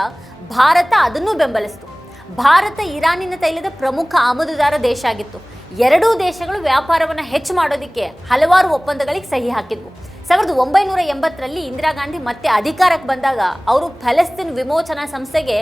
ಭಾರತ ಅದನ್ನು ಬೆಂಬಲಿಸಿತು. ಭಾರತ ಇರಾನಿನ ತೈಲದ ಪ್ರಮುಖ ಆಮದುದಾರ ದೇಶ ಆಗಿತ್ತು. ಎರಡೂ ದೇಶಗಳು ವ್ಯಾಪಾರವನ್ನು ಹೆಚ್ಚು ಮಾಡೋದಕ್ಕೆ ಹಲವಾರು ಒಪ್ಪಂದಗಳಿಗೆ ಸಹಿ ಹಾಕಿದ್ವು. ಸಾವಿರದ ಒಂಬೈನೂರ ಎಂಬತ್ತರಲ್ಲಿ ಇಂದಿರಾ ಗಾಂಧಿ ಮತ್ತೆ ಅಧಿಕಾರಕ್ಕೆ ಬಂದಾಗ ಅವರು ಫಲಸ್ತೀನ್ ವಿಮೋಚನಾ ಸಂಸ್ಥೆಗೆ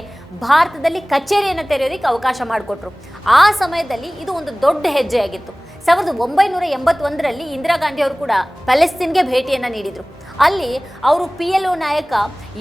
ಭಾರತದಲ್ಲಿ ಕಚೇರಿಯನ್ನು ತೆರೆಯೋದಕ್ಕೆ ಅವಕಾಶ ಮಾಡಿಕೊಟ್ರು. ಆ ಸಮಯದಲ್ಲಿ ಇದು ಒಂದು ದೊಡ್ಡ ಹೆಜ್ಜೆಯಾಗಿತ್ತು. ಸಾವಿರದ ಒಂಬೈನೂರ ಎಂಬತ್ತೊಂದರಲ್ಲಿ ಇಂದಿರಾ ಗಾಂಧಿ ಅವರು ಕೂಡ ಫಲಸ್ತೀನ್ಗೆ ಭೇಟಿಯನ್ನು ನೀಡಿದರು. ಅಲ್ಲಿ ಅವರು ಪಿ ಎಲ್ ಒ ನಾಯಕ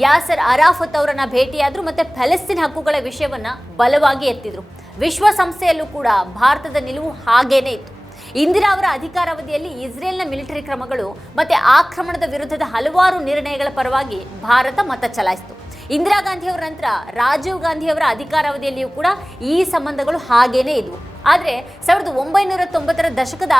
ಯಾಸರ್ ಅರಾಫತ್ ಅವರನ್ನು ಭೇಟಿಯಾದರು ಮತ್ತು ಫಲಸ್ತೀನ್ ಹಕ್ಕುಗಳ ವಿಷಯವನ್ನು ಬಲವಾಗಿ ಎತ್ತಿದರು. ವಿಶ್ವಸಂಸ್ಥೆಯಲ್ಲೂ ಕೂಡ ಭಾರತದ ನಿಲುವು ಹಾಗೇನೇ ಇತ್ತು. ಇಂದಿರಾ ಅವರ ಅಧಿಕಾರಾವಧಿಯಲ್ಲಿ ಇಸ್ರೇಲ್ನ ಮಿಲಿಟರಿ ಕ್ರಮಗಳು ಮತ್ತೆ ಆಕ್ರಮಣದ ವಿರುದ್ಧದ ಹಲವಾರು ನಿರ್ಣಯಗಳ ಪರವಾಗಿ ಭಾರತ ಮತ ಚಲಾಯಿಸಿತು. ಇಂದಿರಾ ಗಾಂಧಿಯವರ ನಂತರ ರಾಜೀವ್ ಗಾಂಧಿಯವರ ಅಧಿಕಾರಾವಧಿಯಲ್ಲಿಯೂ ಕೂಡ ಈ ಸಂಬಂಧಗಳು ಹಾಗೇನೇ ಇದ್ವು. ಆದರೆ ಸಾವಿರದ ಒಂಬೈನೂರ ತೊಂಬತ್ತರ ದಶಕದ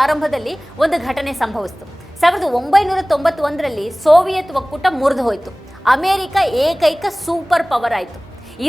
ಆರಂಭದಲ್ಲಿ ಒಂದು ಘಟನೆ ಸಂಭವಿಸಿತು. ಸಾವಿರದ ಒಂಬೈನೂರ ತೊಂಬತ್ತೊಂದರಲ್ಲಿ ಸೋವಿಯತ್ ಒಕ್ಕೂಟ ಮುರಿದು ಹೋಯಿತು. ಅಮೆರಿಕ ಏಕೈಕ ಸೂಪರ್ ಪವರ್ ಆಯಿತು.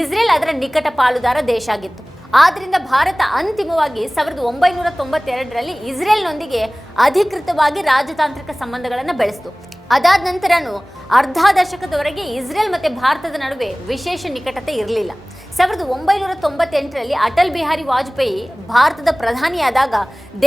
ಇಸ್ರೇಲ್ ಅದರ ನಿಕಟ ಪಾಲುದಾರ ದೇಶ ಆಗಿತ್ತು. ಆದ್ರಿಂದ ಭಾರತ ಅಂತಿಮವಾಗಿ ಸಾವಿರದ ಒಂಬೈನೂರ ತೊಂಬತ್ತೆರಡರಲ್ಲಿ ಇಸ್ರೇಲ್ನೊಂದಿಗೆ ಅಧಿಕೃತವಾಗಿ ರಾಜತಾಂತ್ರಿಕ ಸಂಬಂಧಗಳನ್ನು ಬೆಳೆಸಿತು. ಅದಾದ ನಂತರನೂ ಅರ್ಧ ದಶಕದವರೆಗೆ ಇಸ್ರೇಲ್ ಮತ್ತು ಭಾರತದ ನಡುವೆ ವಿಶೇಷ ನಿಕಟತೆ ಇರಲಿಲ್ಲ. ಸಾವಿರದ ಒಂಬೈನೂರ ತೊಂಬತ್ತೆಂಟರಲ್ಲಿ ಅಟಲ್ ಬಿಹಾರಿ ವಾಜಪೇಯಿ ಭಾರತದ ಪ್ರಧಾನಿಯಾದಾಗ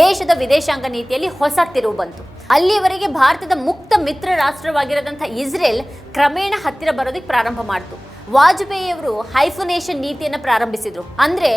ದೇಶದ ವಿದೇಶಾಂಗ ನೀತಿಯಲ್ಲಿ ಹೊಸ ತಿರುವು ಬಂತು. ಅಲ್ಲಿಯವರೆಗೆ ಭಾರತದ ಮುಕ್ತ ಮಿತ್ರ ರಾಷ್ಟ್ರವಾಗಿರದಂಥ ಇಸ್ರೇಲ್ ಕ್ರಮೇಣ ಹತ್ತಿರ ಬರೋದಕ್ಕೆ ಪ್ರಾರಂಭ ಮಾಡಿತು. ವಾಜಪೇಯಿ ಅವರು ಹೈಫೋನೇಷನ್ ನೀತಿಯನ್ನು ಪ್ರಾರಂಭಿಸಿದರು. ಅಂದರೆ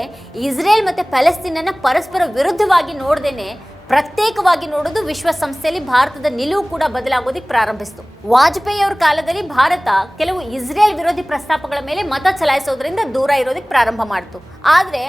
ಇಸ್ರೇಲ್ ಮತ್ತು ಪ್ಯಾಲೆಸ್ತೀನನ್ನು ಪರಸ್ಪರ ವಿರುದ್ಧವಾಗಿ ನೋಡ್ದೇನೆ ಪ್ರತ್ಯೇಕವಾಗಿ ನೋಡೋದು ವಿಶ್ವಸಂಸ್ಥೆಯಲ್ಲಿ ಭಾರತದ ನಿಲುವು ಕೂಡ ಬದಲಾಗೋದಕ್ಕೆ ಪ್ರಾರಂಭಿಸಿತು. ವಾಜಪೇಯಿ ಅವರ ಕಾಲದಲ್ಲಿ ಭಾರತ ಕೆಲವು ಇಸ್ರೇಲ್ ವಿರೋಧಿ ಪ್ರಸ್ತಾಪಗಳ ಮೇಲೆ ಮತ ಚಲಾಯಿಸೋದ್ರಿಂದ ದೂರ ಇರೋದಕ್ಕೆ ಪ್ರಾರಂಭ ಮಾಡಿತು. ಆದರೆ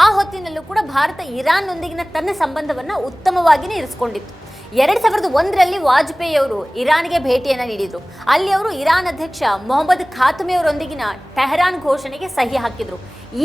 ಆ ಹೊತ್ತಿನಲ್ಲೂ ಕೂಡ ಭಾರತ ಇರಾನ್ನೊಂದಿಗಿನ ತನ್ನ ಸಂಬಂಧವನ್ನು ಉತ್ತಮವಾಗಿಯೇ ಇರಿಸಿಕೊಂಡಿತ್ತು. ಎರಡ್ ಸಾವಿರದ ಒಂದರಲ್ಲಿ ವಾಜಪೇಯಿ ಅವರು ಇರಾನ್ಗೆ ಭೇಟಿಯನ್ನು ನೀಡಿದರು. ಅಲ್ಲಿ ಅವರು ಇರಾನ್ ಅಧ್ಯಕ್ಷ ಮೊಹಮ್ಮದ್ ಖಾತಮಿ ಅವರೊಂದಿಗಿನ ಟೆಹರಾನ್ ಘೋಷಣೆಗೆ ಸಹಿ ಹಾಕಿದ್ರು.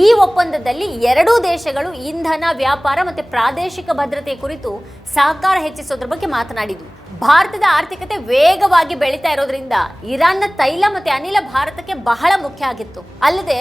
ಈ ಒಪ್ಪಂದದಲ್ಲಿ ಎರಡೂ ದೇಶಗಳು ಇಂಧನ, ವ್ಯಾಪಾರ ಮತ್ತು ಪ್ರಾದೇಶಿಕ ಭದ್ರತೆ ಕುರಿತು ಸಹಕಾರ ಹೆಚ್ಚಿಸೋದ್ರ ಬಗ್ಗೆ ಮಾತನಾಡಿದ್ವು ಭಾರತದ ಆರ್ಥಿಕತೆ ವೇಗವಾಗಿ ಬೆಳೀತಾ ಇರೋದ್ರಿಂದ ಇರಾನ್ನ ತೈಲ ಮತ್ತು ಅನಿಲ ಭಾರತಕ್ಕೆ ಬಹಳ ಮುಖ್ಯ ಆಗಿತ್ತು. ಅಲ್ಲದೆ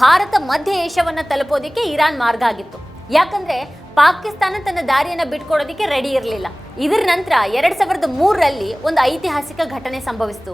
ಭಾರತ ಮಧ್ಯ ಏಷ್ಯಾವನ್ನು ತಲುಪೋದಕ್ಕೆ ಇರಾನ್ ಮಾರ್ಗ ಆಗಿತ್ತು. ಯಾಕಂದ್ರೆ ಪಾಕಿಸ್ತಾನ ತನ್ನ ದಾರಿಯನ್ನ ಬಿಟ್ಕೊಡೋದಕ್ಕೆ ರೆಡಿ ಇರಲಿಲ್ಲ. ಇದರ ನಂತರ ಎರಡು ಸಾವಿರದ ಮೂರರಲ್ಲಿ ಒಂದು ಐತಿಹಾಸಿಕ ಘಟನೆ ಸಂಭವಿಸಿತು.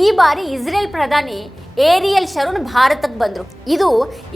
ಈ ಬಾರಿ ಇಸ್ರೇಲ್ ಪ್ರಧಾನಿ ಏರಿಯಲ್ ಶರುಣ್ ಭಾರತಕ್ಕೆ ಬಂದರು. ಇದು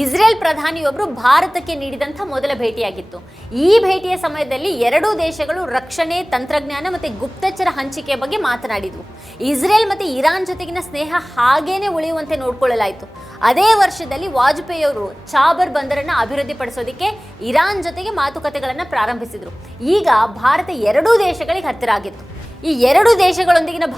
ಇಸ್ರೇಲ್ ಪ್ರಧಾನಿಯೊಬ್ಬರು ಭಾರತಕ್ಕೆ ನೀಡಿದಂಥ ಮೊದಲ ಭೇಟಿಯಾಗಿತ್ತು. ಈ ಭೇಟಿಯ ಸಮಯದಲ್ಲಿ ಎರಡೂ ದೇಶಗಳು ರಕ್ಷಣೆ, ತಂತ್ರಜ್ಞಾನ ಮತ್ತು ಗುಪ್ತಚರ ಹಂಚಿಕೆ ಬಗ್ಗೆ ಮಾತನಾಡಿದವು. ಇಸ್ರೇಲ್ ಮತ್ತು ಇರಾನ್ ಜೊತೆಗಿನ ಸ್ನೇಹ ಹಾಗೇನೆ ಉಳಿಯುವಂತೆ ನೋಡಿಕೊಳ್ಳಲಾಯಿತು. ಅದೇ ವರ್ಷದಲ್ಲಿ ವಾಜಪೇಯಿ ಅವರು ಚಾಬರ್ ಬಂದರನ್ನು ಅಭಿವೃದ್ಧಿಪಡಿಸೋದಕ್ಕೆ ಇರಾನ್ ಜೊತೆಗೆ ಮಾತುಕತೆಗಳನ್ನು ಪ್ರಾರಂಭಿಸಿದರು. ಈಗ ಭಾರತ ಎರಡೂ ದೇಶಗಳಿಗೆ ಹತ್ತಿರ ಆಗಿತ್ತು ಈ ಎರಡು ದೇಶಗಳೊಂದಿಗಿನ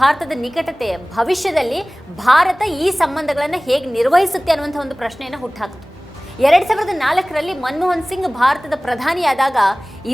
ಭಾರತದ ನಿಕಟತೆ, ಭವಿಷ್ಯದಲ್ಲಿ ಭಾರತ ಈ ಸಂಬಂಧಗಳನ್ನು ಹೇಗೆ ನಿರ್ವಹಿಸುತ್ತೆ ಅನ್ನುವಂಥ ಒಂದು ಪ್ರಶ್ನೆಯನ್ನು ಹುಟ್ಟಾಕಿತು ಎರಡು ಸಾವಿರದ ನಾಲ್ಕರಲ್ಲಿ ಮನಮೋಹನ್ ಸಿಂಗ್ ಭಾರತದ ಪ್ರಧಾನಿಯಾದಾಗ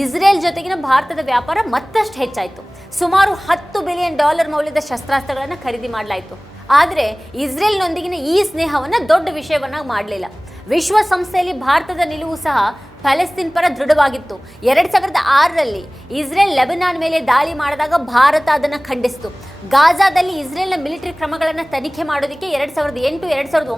ಇಸ್ರೇಲ್ ಜೊತೆಗಿನ ಭಾರತದ ವ್ಯಾಪಾರ ಮತ್ತಷ್ಟು ಹೆಚ್ಚಾಯಿತು. ಸುಮಾರು ಹತ್ತು ಬಿಲಿಯನ್ ಡಾಲರ್ ಮೌಲ್ಯದ ಶಸ್ತ್ರಾಸ್ತ್ರಗಳನ್ನು ಖರೀದಿ ಮಾಡಲಾಯಿತು. ಆದರೆ ಇಸ್ರೇಲ್ನೊಂದಿಗಿನ ಈ ಸ್ನೇಹವನ್ನು ದೊಡ್ಡ ವಿಷಯವನ್ನಾಗಿ ಮಾಡಲಿಲ್ಲ. ವಿಶ್ವಸಂಸ್ಥೆಯಲ್ಲಿ ಭಾರತದ ನಿಲುವು ಸಹ ಪ್ಯಾಲೆಸ್ತೀನ್ ಪರ ದೃಢವಾಗಿತ್ತು. ಎರಡು ಸಾವಿರದ ಆರರಲ್ಲಿ ಇಸ್ರೇಲ್ ಲೆಬನಾನ್ ಮೇಲೆ ದಾಳಿ ಮಾಡಿದಾಗ ಭಾರತ ಅದನ್ನು ಖಂಡಿಸಿತು. ಗಾಜಾದಲ್ಲಿ ಇಸ್ರೇಲ್ನ ಮಿಲಿಟರಿ ಕ್ರಮಗಳನ್ನು ತನಿಖೆ ಮಾಡೋದಕ್ಕೆ ಎರಡು ಸಾವಿರದ ಎಂಟು, ಎರಡು ಸಾವಿರದ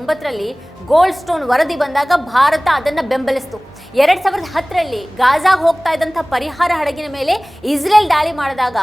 ಒಂಬತ್ತರಲ್ಲಿ ಗೋಲ್ಡ್ ಸ್ಟೋನ್ ವರದಿ ಬಂದಾಗ ಭಾರತ ಅದನ್ನು ಬೆಂಬಲಿಸಿತು. ಎರಡು ಸಾವಿರದ ಹತ್ತರಲ್ಲಿ ಗಾಜಾಗೆ ಹೋಗ್ತಾ ಇದ್ದಂಥ ಪರಿಹಾರ ಹಡಗಿನ ಮೇಲೆ ಇಸ್ರೇಲ್ ದಾಳಿ ಮಾಡಿದಾಗ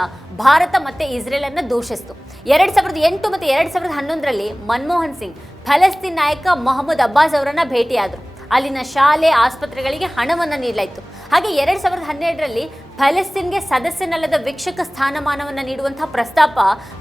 ಭಾರತ ಮತ್ತೆ ಇಸ್ರೇಲನ್ನು ದೂಷಿಸಿತು. ಎರಡು ಸಾವಿರದ ಎಂಟು ಮತ್ತು ಎರಡು ಸಾವಿರದ ಹನ್ನೊಂದರಲ್ಲಿ ಮನಮೋಹನ್ ಸಿಂಗ್, ಫಲಸ್ತೀನ್ ನಾಯಕ ಮೊಹಮ್ಮದ್ ಅಬ್ಬಾಸ್ ಅವರನ್ನು ಭೇಟಿಯಾದರು. ಅಲ್ಲಿನ ಶಾಲೆ, ಆಸ್ಪತ್ರೆಗಳಿಗೆ ಹಣವನ್ನು ನೀಡಲಾಯಿತು. ಹಾಗೆ ಎರಡು ಸಾವಿರದ ಹನ್ನೆರಡರಲ್ಲಿ ಫಲಸ್ತೀನ್ಗೆ ಸದಸ್ಯನಲ್ಲದ ವೀಕ್ಷಕ ಸ್ಥಾನಮಾನವನ್ನು ನೀಡುವಂಥ ಪ್ರಸ್ತಾಪ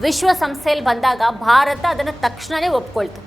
ವಿಶ್ವಸಂಸ್ಥೆಯಲ್ಲಿ ಬಂದಾಗ ಭಾರತ ಅದನ್ನು ತಕ್ಷಣವೇ ಒಪ್ಕೊಳ್ತು.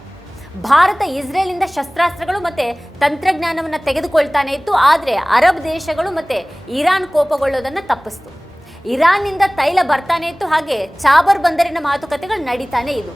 ಭಾರತ ಇಸ್ರೇಲಿಂದ ಶಸ್ತ್ರಾಸ್ತ್ರಗಳು ಮತ್ತು ತಂತ್ರಜ್ಞಾನವನ್ನು ತೆಗೆದುಕೊಳ್ತಾನೆ ಇತ್ತು. ಆದರೆ ಅರಬ್ ದೇಶಗಳು ಮತ್ತು ಇರಾನ್ ಕೋಪಗೊಳ್ಳೋದನ್ನು ತಪ್ಪಿಸ್ತು. ಇರಾನ್ನಿಂದ ತೈಲ ಬರ್ತಾನೆ ಇತ್ತು. ಹಾಗೆ ಚಾಬರ್ ಬಂದರಿನ ಮಾತುಕತೆಗಳು ನಡೀತಾನೆ ಇದು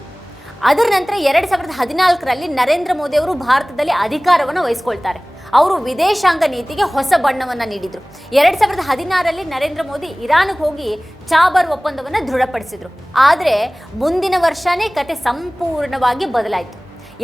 ಅದರ ನಂತರ ಎರಡು ಸಾವಿರದ ಹದಿನಾಲ್ಕರಲ್ಲಿ ನರೇಂದ್ರ ಮೋದಿ ಅವರು ಭಾರತದಲ್ಲಿ ಅಧಿಕಾರವನ್ನು ವಹಿಸ್ಕೊಳ್ತಾರೆ. ಅವರು ವಿದೇಶಾಂಗ ನೀತಿಗೆ ಹೊಸ ಬಣ್ಣವನ್ನು ನೀಡಿದರು. ಎರಡು ಸಾವಿರದ ಹದಿನಾರರಲ್ಲಿ ನರೇಂದ್ರ ಮೋದಿ ಇರಾನ್ಗೆ ಹೋಗಿ ಚಾಬರ್ ಒಪ್ಪಂದವನ್ನು ದೃಢಪಡಿಸಿದರು. ಆದರೆ ಮುಂದಿನ ವರ್ಷನೇ ಕತೆ ಸಂಪೂರ್ಣವಾಗಿ ಬದಲಾಯಿತು.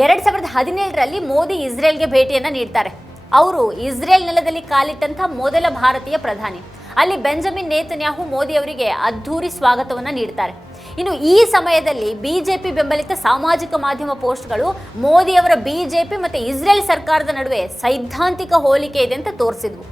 ಎರಡು ಸಾವಿರದ ಹದಿನೇಳರಲ್ಲಿ ಮೋದಿ ಇಸ್ರೇಲ್ಗೆ ಭೇಟಿಯನ್ನು ನೀಡ್ತಾರೆ. ಅವರು ಇಸ್ರೇಲ್ ನೆಲದಲ್ಲಿ ಕಾಲಿಟ್ಟಂಥ ಮೊದಲ ಭಾರತೀಯ ಪ್ರಧಾನಿ. ಅಲ್ಲಿ ಬೆಂಜಮಿನ್ ನೇತನ್ಯಾಹು ಮೋದಿ ಅವರಿಗೆ ಅದ್ಧೂರಿ ಸ್ವಾಗತವನ್ನು ನೀಡ್ತಾರೆ. ಇನ್ನು ಈ ಸಮಯದಲ್ಲಿ ಬಿಜೆಪಿ ಬೆಂಬಲಿತ ಸಾಮಾಜಿಕ ಮಾಧ್ಯಮ ಪೋಸ್ಟ್ಗಳು ಮೋದಿಯವರ ಬಿಜೆಪಿ ಮತ್ತು ಇಸ್ರೇಲ್ ಸರ್ಕಾರದ ನಡುವೆ ಸೈದ್ಧಾಂತಿಕ ಹೋಲಿಕೆ ಇದೆ ಅಂತ ತೋರಿಸಿದ್ವು.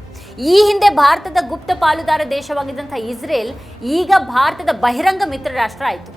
ಈ ಹಿಂದೆ ಭಾರತದ ಗುಪ್ತ ಪಾಲುದಾರ ದೇಶವಾಗಿದ್ದಂಥ ಇಸ್ರೇಲ್ ಈಗ ಭಾರತದ ಬಹಿರಂಗ ಮಿತ್ರ ರಾಷ್ಟ್ರ ಆಯಿತು.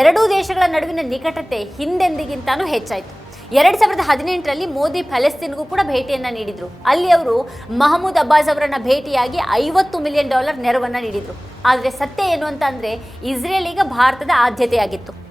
ಎರಡೂ ದೇಶಗಳ ನಡುವಿನ ನಿಕಟತೆ ಹಿಂದೆಂದಿಗಿಂತಾನೂ ಹೆಚ್ಚಾಯಿತು. ಎರಡ್ ಸಾವಿರದ ಹದಿನೆಂಟರಲ್ಲಿ ಮೋದಿ ಫಲಸ್ತೀನ್ಗೂ ಕೂಡ ಭೇಟಿಯನ್ನ ನೀಡಿದ್ರು. ಅಲ್ಲಿ ಅವರು ಮಹಮೂದ್ ಅಬ್ಬಾಸ್ ಅವರನ್ನ ಭೇಟಿಯಾಗಿ ಐವತ್ತು ಮಿಲಿಯನ್ ಡಾಲರ್ ನೆರವನ್ನ ನೀಡಿದ್ರು. ಆದರೆ ಸತ್ಯ ಏನು ಅಂತ ಅಂದ್ರೆ ಇಸ್ರೇಲ್ ಈಗ ಭಾರತದ ಆದ್ಯತೆಯಾಗಿತ್ತು.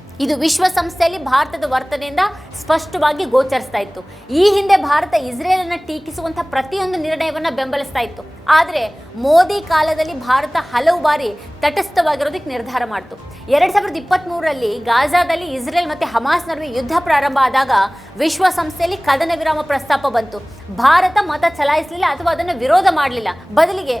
ಇದು ವಿಶ್ವಸಂಸ್ಥೆಯಲ್ಲಿ ಭಾರತದ ವರ್ತನೆಯಿಂದ ಸ್ಪಷ್ಟವಾಗಿ ಗೋಚರಿಸ್ತಾ ಇತ್ತು. ಈ ಹಿಂದೆ ಭಾರತ ಇಸ್ರೇಲನ್ನು ಟೀಕಿಸುವಂಥ ಪ್ರತಿಯೊಂದು ನಿರ್ಣಯವನ್ನ ಬೆಂಬಲಿಸ್ತಾ ಇತ್ತು. ಆದರೆ ಮೋದಿ ಕಾಲದಲ್ಲಿ ಭಾರತ ಹಲವು ಬಾರಿ ತಟಸ್ಥವಾಗಿರೋದಕ್ಕೆ ನಿರ್ಧಾರ ಮಾಡಿತು. ಎರಡು ಸಾವಿರದ ಇಪ್ಪತ್ತ್ಮೂರರಲ್ಲಿ ಗಾಜಾದಲ್ಲಿ ಇಸ್ರೇಲ್ ಮತ್ತೆ ಹಮಾಸ್ ನಡುವೆ ಯುದ್ಧ ಪ್ರಾರಂಭ ಆದಾಗ ವಿಶ್ವಸಂಸ್ಥೆಯಲ್ಲಿ ಕದನ ವಿರಾಮ ಪ್ರಸ್ತಾಪ ಬಂತು. ಭಾರತ ಮತ ಚಲಾಯಿಸಲಿಲ್ಲ ಅಥವಾ ಅದನ್ನು ವಿರೋಧ ಮಾಡಲಿಲ್ಲ. ಬದಲಿಗೆ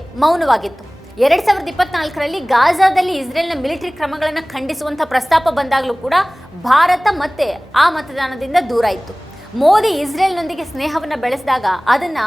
ಮೌನವಾಗಿತ್ತು. ಎರಡ್ ಸಾವಿರದ ಇಪ್ಪತ್ನಾಲ್ಕರಲ್ಲಿ ಗಾಜಾದಲ್ಲಿ ಇಸ್ರೇಲ್ನ ಮಿಲಿಟರಿ ಕ್ರಮಗಳನ್ನು ಖಂಡಿಸುವಂಥ ಪ್ರಸ್ತಾಪ ಬಂದಾಗಲೂ ಕೂಡ ಭಾರತ ಮತ್ತೆ ಆ ಮತದಾನದಿಂದ ದೂರ ಇತ್ತು. ಮೋದಿ ಇಸ್ರೇಲ್ನೊಂದಿಗೆ ಸ್ನೇಹವನ್ನು ಬೆಳೆಸಿದಾಗ ಅದನ್ನ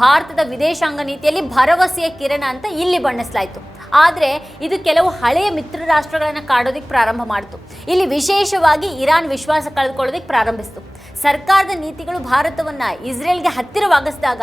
ಭಾರತದ ವಿದೇಶಾಂಗ ನೀತಿಯಲ್ಲಿ ಭರವಸೆಯ ಕಿರಣ ಅಂತ ಇಲ್ಲಿ ಬಣ್ಣಿಸಲಾಯಿತು. ಆದರೆ ಇದು ಕೆಲವು ಹಳೆಯ ಮಿತ್ರ ರಾಷ್ಟ್ರಗಳನ್ನು ಕಾಡೋದಕ್ಕೆ ಪ್ರಾರಂಭ ಮಾಡಿತು. ಇಲ್ಲಿ ವಿಶೇಷವಾಗಿ ಇರಾನ್ ವಿಶ್ವಾಸ ಕಳೆದುಕೊಳ್ಳೋದಕ್ಕೆ ಪ್ರಾರಂಭಿಸಿತು. ಸರ್ಕಾರದ ನೀತಿಗಳು ಭಾರತವನ್ನು ಇಸ್ರೇಲ್ಗೆ ಹತ್ತಿರವಾಗಿಸಿದಾಗ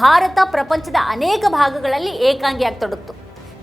ಭಾರತ ಪ್ರಪಂಚದ ಅನೇಕ ಭಾಗಗಳಲ್ಲಿ ಏಕಾಂಗಿಯಾಗಿ ತೊಡಗಿತು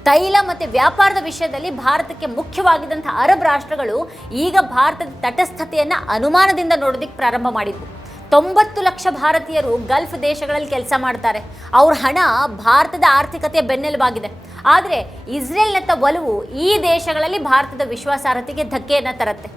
ತೈಲ ಮತ್ತು ವ್ಯಾಪಾರದ ವಿಷಯದಲ್ಲಿ ಭಾರತಕ್ಕೆ ಮುಖ್ಯವಾಗಿದ್ದಂಥ ಅರಬ್ ರಾಷ್ಟ್ರಗಳು ಈಗ ಭಾರತದ ತಟಸ್ಥತೆಯನ್ನು ಅನುಮಾನದಿಂದ ನೋಡೋದಕ್ಕೆ ಪ್ರಾರಂಭ ಮಾಡಿದ್ವು. ತೊಂಬತ್ತು ಲಕ್ಷ ಭಾರತೀಯರು ಗಲ್ಫ್ ದೇಶಗಳಲ್ಲಿ ಕೆಲಸ ಮಾಡ್ತಾರೆ. ಅವ್ರ ಹಣ ಭಾರತದ ಆರ್ಥಿಕತೆಯ ಬೆನ್ನೆಲುಬಾಗಿದೆ. ಆದರೆ ಇಸ್ರೇಲ್ನತ್ತ ಒಲವು ಈ ದೇಶಗಳಲ್ಲಿ ಭಾರತದ ವಿಶ್ವಾಸಾರ್ಹತೆಗೆ ಧಕ್ಕೆಯನ್ನು ತರುತ್ತೆ.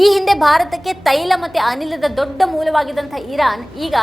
ಈ ಹಿಂದೆ ಭಾರತಕ್ಕೆ ತೈಲ ಮತ್ತು ಅನಿಲದ ದೊಡ್ಡ ಮೂಲವಾಗಿದ್ದಂಥ ಇರಾನ್ ಈಗ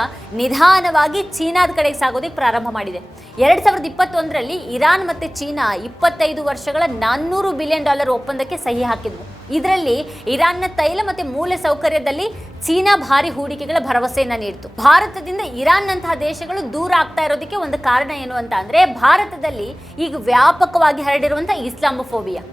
ನಿಧಾನವಾಗಿ ಚೀನಾದ ಕಡೆಗೆ ಸಾಗೋದಕ್ಕೆ ಪ್ರಾರಂಭ ಮಾಡಿದೆ. ಎರಡು ಸಾವಿರದ ಇಪ್ಪತ್ತೊಂದರಲ್ಲಿ ಇರಾನ್ ಮತ್ತು ಚೀನಾ ಇಪ್ಪತ್ತೈದು ವರ್ಷಗಳ ನಾನ್ನೂರು ಬಿಲಿಯನ್ ಡಾಲರ್ ಒಪ್ಪಂದಕ್ಕೆ ಸಹಿ ಹಾಕಿದ್ವು. ಇದರಲ್ಲಿ ಇರಾನ್ನ ತೈಲ ಮತ್ತು ಮೂಲ ಸೌಕರ್ಯದಲ್ಲಿ ಚೀನಾ ಭಾರಿ ಹೂಡಿಕೆಗಳ ಭರವಸೆಯನ್ನು ನೀಡಿತು. ಭಾರತದಿಂದ ಇರಾನ್ನಂತಹ ದೇಶಗಳು ದೂರ ಆಗ್ತಾ ಇರೋದಕ್ಕೆ ಒಂದು ಕಾರಣ ಏನು ಅಂತ ಅಂದರೆ ಭಾರತದಲ್ಲಿ ಈಗ ವ್ಯಾಪಕವಾಗಿ ಹರಡಿರುವಂಥ ಇಸ್ಲಾಮೋಫೋಬಿಯಾ.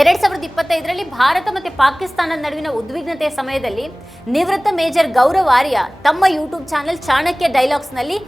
ಎರಡು ಸಾವಿರದ ಇಪ್ಪತ್ತೈದರಲ್ಲಿ ಭಾರತ ಮತ್ತು ಪಾಕಿಸ್ತಾನದ ನಡುವಿನ ಉದ್ವಿಗ್ನತೆಯ ಸಮಯದಲ್ಲಿ ನಿವೃತ್ತ ಮೇಜರ್ ಗೌರವ್ ಆರ್ಯ ತಮ್ಮ ಯೂಟ್ಯೂಬ್ ಚಾನೆಲ್ ಚಾಣಕ್ಯ ಡೈಲಾಗ್ಸ್ನಲ್ಲಿ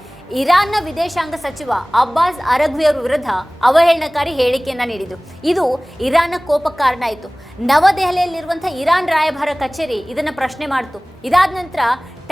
ಇರಾನ್ನ ವಿದೇಶಾಂಗ ಸಚಿವ ಅಬ್ಬಾಸ್ ಅರಘ್ವಿಯವರ ವಿರುದ್ಧ ಅವಹೇಳನಕಾರಿ ಹೇಳಿಕೆಯನ್ನ ನೀಡಿದರು ಇದು ಇರಾನ್ನ ಕೋಪ ಕಾರಣ ಆಯಿತು. ನವದೆಹಲಿಯಲ್ಲಿರುವಂಥ ಇರಾನ್ ರಾಯಭಾರ ಕಚೇರಿ ಇದನ್ನ ಪ್ರಶ್ನೆ ಮಾಡಿತು. ಇದಾದ ನಂತರ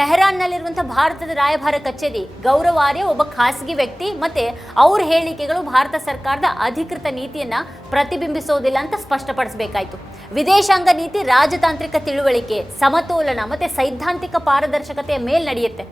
ಟೆಹರಾನ್ನಲ್ಲಿರುವಂಥ ಭಾರತದ ರಾಯಭಾರ ಕಚೇರಿ. ಗೌರವಾರ್ಯ ಒಬ್ಬ ಖಾಸಗಿ ವ್ಯಕ್ತಿ ಮತ್ತು ಅವ್ರ ಹೇಳಿಕೆಗಳು ಭಾರತ ಸರ್ಕಾರದ ಅಧಿಕೃತ ನೀತಿಯನ್ನು ಪ್ರತಿಬಿಂಬಿಸೋದಿಲ್ಲ ಅಂತ ಸ್ಪಷ್ಟಪಡಿಸಬೇಕಾಯಿತು. ವಿದೇಶಾಂಗ ನೀತಿ, ರಾಜತಾಂತ್ರಿಕ ತಿಳುವಳಿಕೆ, ಸಮತೋಲನ ಮತ್ತು ಸೈದ್ಧಾಂತಿಕ ಪಾರದರ್ಶಕತೆಯ ಮೇಲೆ ನಡೆಯುತ್ತೆ.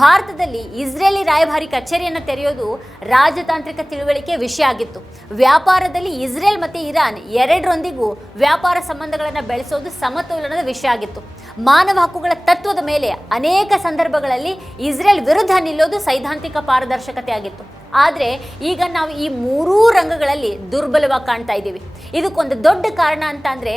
ಭಾರತದಲ್ಲಿ ಇಸ್ರೇಲಿ ರಾಯಭಾರಿ ಕಚೇರಿಯನ್ನು ತೆರೆಯೋದು ರಾಜತಾಂತ್ರಿಕ ತಿಳುವಳಿಕೆ ವಿಷಯ ಆಗಿತ್ತು. ವ್ಯಾಪಾರದಲ್ಲಿ ಇಸ್ರೇಲ್ ಮತ್ತು ಇರಾನ್ ಎರಡರೊಂದಿಗೂ ವ್ಯಾಪಾರ ಸಂಬಂಧಗಳನ್ನು ಬೆಳೆಸೋದು ಸಮತೋಲನದ ವಿಷಯ ಆಗಿತ್ತು. ಮಾನವ ಹಕ್ಕುಗಳ ತತ್ವದ ಮೇಲೆ ಅನೇಕ ಸಂದರ್ಭಗಳಲ್ಲಿ ಇಸ್ರೇಲ್ ವಿರುದ್ಧ ನಿಲ್ಲೋದು ಸೈದ್ಧಾಂತಿಕ ಪಾರದರ್ಶಕತೆ ಆಗಿತ್ತು ಆದರೆ ಈಗ ನಾವು ಈ ಮೂರೂ ರಂಗಗಳಲ್ಲಿ ದುರ್ಬಲವಾಗಿ ಕಾಣ್ತಾ ಇದ್ದೀವಿ. ಇದಕ್ಕೊಂದು ದೊಡ್ಡ ಕಾರಣ ಅಂತ ಅಂದರೆ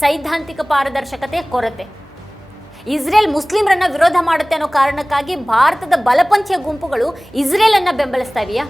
ಸೈದ್ಧಾಂತಿಕ ಪಾರದರ್ಶಕತೆ ಕೊರತೆ. ಇಸ್ರೇಲ್ ಮುಸ್ಲಿಮರನ್ನ ವಿರೋಧ ಮಾಡುತ್ತೆ ಅನ್ನೋ ಕಾರಣಕ್ಕಾಗಿ ಭಾರತದ ಬಲಪಂಥೀಯ ಗುಂಪುಗಳು ಇಸ್ರೇಲನ್ನು ಬೆಂಬಲಿಸ್ತಾ ಇದೆಯಾ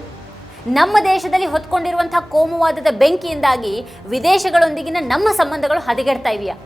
ನಮ್ಮ ದೇಶದಲ್ಲಿ ಹೊತ್ಕೊಂಡಿರುವಂತಹ ಕೋಮುವಾದದ ಬೆಂಕಿಯಿಂದಾಗಿ ವಿದೇಶಗಳೊಂದಿಗಿನ ನಮ್ಮ ಸಂಬಂಧಗಳು ಹದಗೆಡ್ತಾ ಇವೆಯಾ?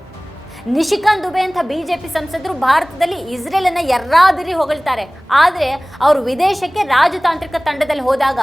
ನಿಶಿಕಾಂತ್ ದುಬೆ ಅಂತ ಬಿಜೆಪಿ ಸಂಸದರು ಭಾರತದಲ್ಲಿ ಇಸ್ರೇಲನ್ನು ಎರ್ರಾಬಿರಿ ಹೊಗಳ್ತಾರೆ. ಆದರೆ ಅವರು ವಿದೇಶಕ್ಕೆ ರಾಜತಾಂತ್ರಿಕ ತಂಡದಲ್ಲಿ ಹೋದಾಗ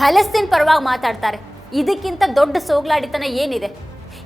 ಫಲಸ್ತೀನ್ ಪರವಾಗಿ ಮಾತಾಡ್ತಾರೆ. ಇದಕ್ಕಿಂತ ದೊಡ್ಡ ಸೋಗ್ಲಾಡಿತನ ಏನಿದೆ?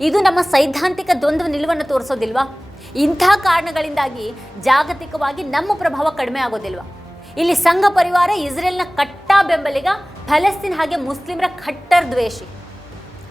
ಇದು ನಮ್ಮ ಸೈದ್ಧಾಂತಿಕ ದ್ವಂದ್ವ ನಿಲುವನ್ನು ತೋರಿಸೋದಿಲ್ವಾ? ಇಂಥ ಕಾರಣಗಳಿಂದಾಗಿ ಜಾಗತಿಕವಾಗಿ ನಮ್ಮ ಪ್ರಭಾವ ಕಡಿಮೆ ಆಗೋದಿಲ್ವಾ? ಇಲ್ಲಿ ಸಂಘ ಪರಿವಾರ ಇಸ್ರೇಲ್ನ ಕಟ್ಟಾ ಬೆಂಬಲಿಗ, ಫಲಸ್ತೀನ್ ಹಾಗೆ ಮುಸ್ಲಿಮರ ಕಟ್ಟರ್ ದ್ವೇಷಿ.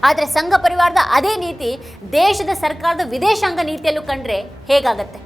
ಆದರೆ ಸಂಘ ಪರಿವಾರದ ಅದೇ ನೀತಿ ದೇಶದ ಸರ್ಕಾರದ ವಿದೇಶಾಂಗ ನೀತಿಯಲ್ಲೂ ಕಂಡ್ರೆ ಹೇಗಾಗತ್ತೆ?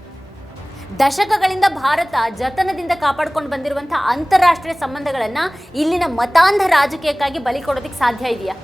ದಶಕಗಳಿಂದ ಭಾರತ ಜತನದಿಂದ ಕಾಪಾಡ್ಕೊಂಡು ಬಂದಿರುವಂಥ ಅಂತಾರಾಷ್ಟ್ರೀಯ ಸಂಬಂಧಗಳನ್ನು ಇಲ್ಲಿನ ಮತಾಂಧ ರಾಜಕೀಯಕ್ಕಾಗಿ ಬಲಿ ಕೊಡೋದಕ್ಕೆ ಸಾಧ್ಯ ಇದೆಯಾ?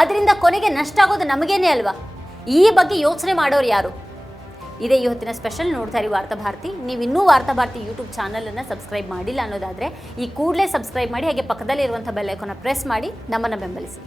ಅದರಿಂದ ಕೊನೆಗೆ ನಷ್ಟ ಆಗೋದು ನಮಗೇನೆ ಅಲ್ವಾ? ಈ ಬಗ್ಗೆ ಯೋಚನೆ ಮಾಡೋರು ಯಾರು? ಇದೇ ಇವತ್ತಿನ ಸ್ಪೆಷಲ್ ನೋಡ್ತಾ ಇರಿ ವಾರ್ತಾಭಾರತಿ ನೀವು ಇನ್ನೂ ವಾರ್ತಾ ಭಾರತಿ ಯೂಟ್ಯೂಬ್ ಚಾನಲನ್ನು ಸಬ್ಸ್ಕ್ರೈಬ್ ಮಾಡಿಲ್ಲ ಅನ್ನೋದಾದರೆ ಈ ಕೂಡಲೇ ಸಬ್ಸ್ಕ್ರೈಬ್ ಮಾಡಿ ಹಾಗೆ ಪಕ್ಕದಲ್ಲಿರುವಂಥ ಬೆಲ್ ಐಕಾನ ಪ್ರೆಸ್ ಮಾಡಿ ನಮ್ಮನ್ನು ಬೆಂಬಲಿಸಿ.